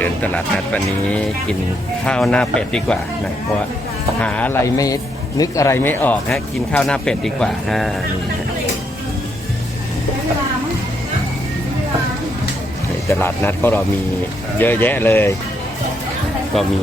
เดินตลาดนัดวันนี้กินข้าวหน้าเป็ดดีกว่านะเพราะหาอะไรไม่นึกอะไรไม่ออกฮะกินข้าวหน้าเป็ดดีกว่าฮะนี่ฮะในตลาดนัดก็เรามีเยอะแยะเลย ก็มี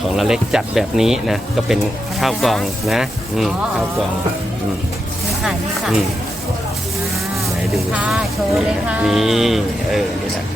ของละเล็กจัดแบบนี้นะก็เป็นข้าวกล่องนะอืมข้าวกล่องอืมมีขายนี่ค่ะไหนดูค่ะโชว์เลยค่ะนี่เออนี่แหละ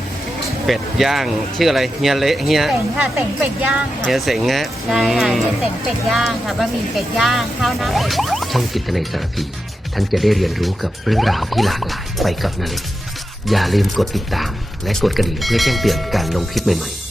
เป็ดย่าง ชื่ออะไรเฮียเละเฮียเต่งค่ะเต่งเป็ดย่างเฮีค่ะยเสงฮะใช่ค่ะอืมเต่งเป็ดย่างค่ะบะหมี่เป็ดย่างข้าวหน้าเป็ด ช่องจิตในสารพี ท่านจะได้เรียนรู้กับเรื่องราวที่หลากหลายไปกับนาเล็กอย่าลืมกดติดตาม และกดกระดิ่งเพื่อแจ้งเตือนการลงคลิปใหม่ๆ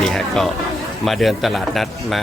นี่ฮะก็มาเดินตลาดนัดมา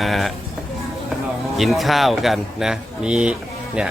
กินข้าวกันนะ มีเนี่ย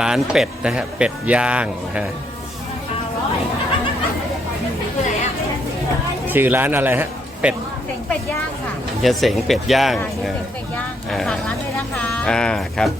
ร้านเป็ดนะฮะเป็ดย่างนะฮะชื่อร้านอะไรฮะเป็ดเต่งเป็ดย่างค่ะเฮียเสงเป็ดย่างใช่นะเต่งเป็ดย่างอ่าฝากร้านเลยนะคะอ่าครับ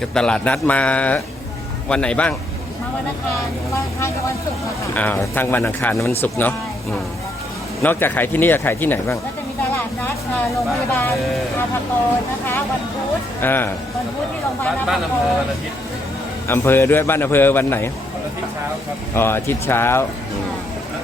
ก็ตลาดนัดมาวันไหนบ้างมาวันอังคารวันอังคารกับวันศุกร์อะค่ะอ่าทั้งวันอังคารวันศุกร์เนาะใช่อืค่ะมนอกจากขายที่นี่อะขายที่ไหนบ้างก็จะมีตลา ดนัดค่ะโรงพยาบาลอาภากรนะคะวันพุธอ่าวันพุธที่โรงพยาบาลอาบ้าภานอำกเภอรวันอาทิตย์อำเภอด้วยบ้านอำเภอวันไหนวันอาทิตย์เช้าครับอ๋ออาทิตย์เช้าอืม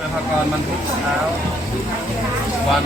อาภากรวันพุธเช้า วัน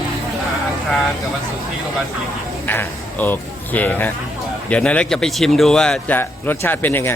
อังคารกับวันศุกร์ที่โรงพยาบาลศิริกิติ์อ่าโอเคฮะเดี๋ยวนายเล็กจะไปชิมดูว่าจะรสชาติเป็นยังไง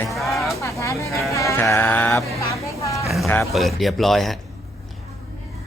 ฝากร้านด้วยนะคะครับตามด้วยค่ะ ครับเปิดเรียบร้อยฮะ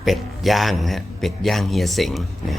เป็ดย่างฮะเป็ดย่างเฮียเสงนะ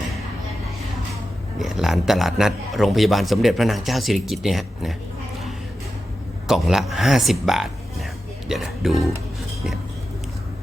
เนี่ยร้านตลาดนัดโรงพยาบาลสมเด็จพระนางเจ้าสิริกิติ์เนี่ยนะกล่องละ 50 บาทนะเดี๋ยวนะดูเนี่ย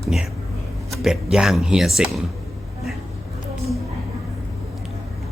เนี่ยเป็ดย่างเฮียเสงนะ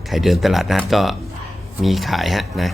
ใครเดินตลาดนัดก็มีขายฮะนะ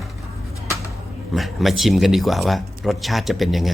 มามาชิมกันดีกว่าว่า รสชาติจะเป็นยังไง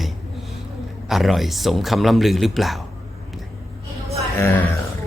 อร่อยสมคำล่ำลือหรือเปล่า อ่า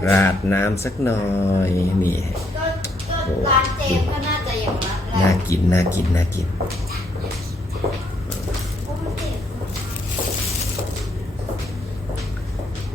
ราดน้ำสักหน่อยนี่ โอ้ร้านเจมก็น่าจะอย่างละน่ากินน่ากินน่ากิน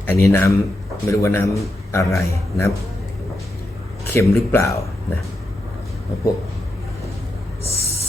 อันนี้น้ำไม่รู้ว่าน้ำอะไร น้ำเค็มหรือเปล่านะพราะพวก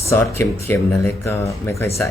ซอสเค็มๆนั่นเล็กก็ไม่ค่อยใส่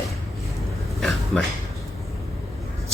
อะมา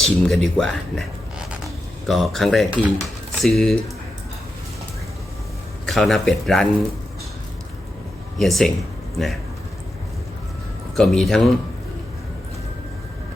ชิมกันดีกว่านะก็ครั้งแรกที่ซื้อข้าวหน้าเป็ดร้าน เฮียเสงนะก็มีทั้ง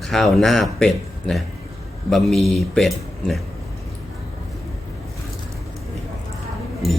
ข้าวหน้าเป็ดนะบะหมี่เป็ดนะมี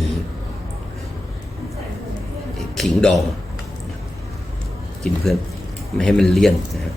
ขิงดอง กินเพื่อนไม่ให้มันเลี่ยนนะครับ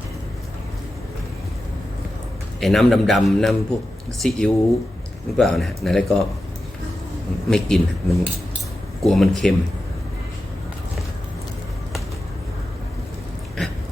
ไอ้น้ำดำๆน้ำพวกซีอิ๊วหรือเปล่านะฮะนั่นแล้วก็ไม่กินมันกลัวมันเค็ม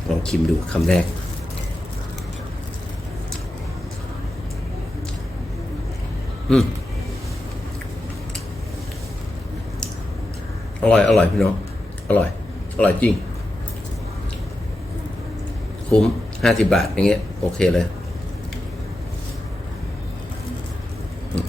ลองชิมดูคำแรก อืมอร่อย อร่อยพี่น้อง อร่อย อร่อยจริง คุ้มห้าสิบบาทอย่างเงี้ย โอเคเลย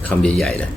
คำใหญ่ๆเลย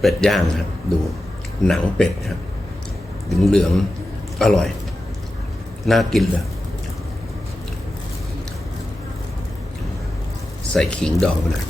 เป็ดย่างครับ ดูหนังเป็ดครับเหลืองๆอร่อย น่ากินเลยใส่ขิงดองไปเลย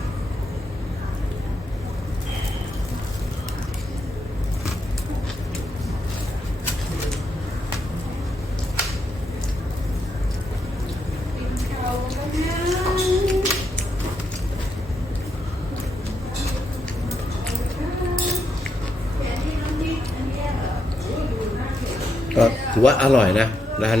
ถือว่าอร่อยนะ ร้าน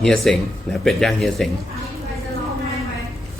เฮียเสงนะเป็ดย่างเฮียเสง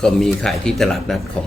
ก็มีขายที่ตลาดนัดของ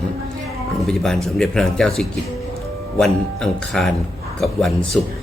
โรงพยาบาลสมเด็จพระนางเจ้าสิริกิติ์วันอังคารกับวันศุกร์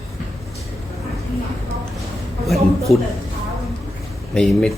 วันพุธไม่ไม่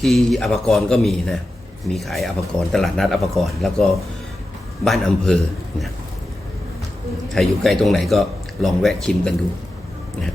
ที่อภกรก็มีนะ มีขายอภกรตลาดนัดอภกรแล้วก็บ้านอำเภอนะใครอยู่ใกล้ตรงไหนก็ลองแวะชิมกันดูนะ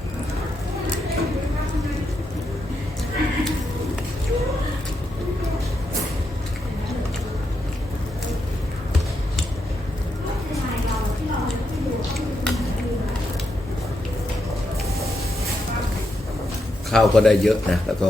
ข้าวก็ได้เยอะนะ แล้วก็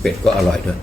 เป็ดก็อร่อยด้วย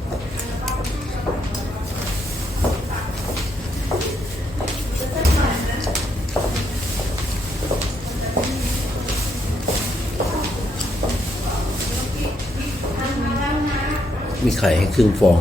มีไข่ให้ครึ่งฟอง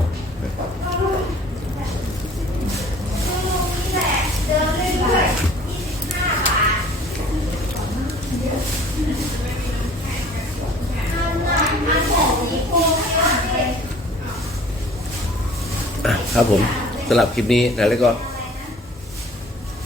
ครับผมสำหรับคลิปนี้นะแล้วก็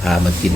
พามากิน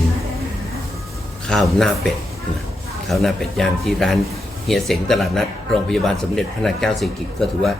ข้าวหน้าเป็ดนะข้าวหน้าเป็ดย่างที่ร้านเฮียเสงตลาดนัดโรงพยาบาลสมเด็จพระนางเจ้าสิริกิติ์ก็ถือว่า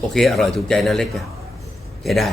โอเค อร่อยถูกใจนะเล็กนะใช้ได้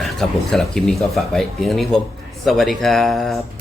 อะครับผมสำหรับคลิปนี้ก็ฝากไว้เพียงเท่านี้ผม สวัสดีครับ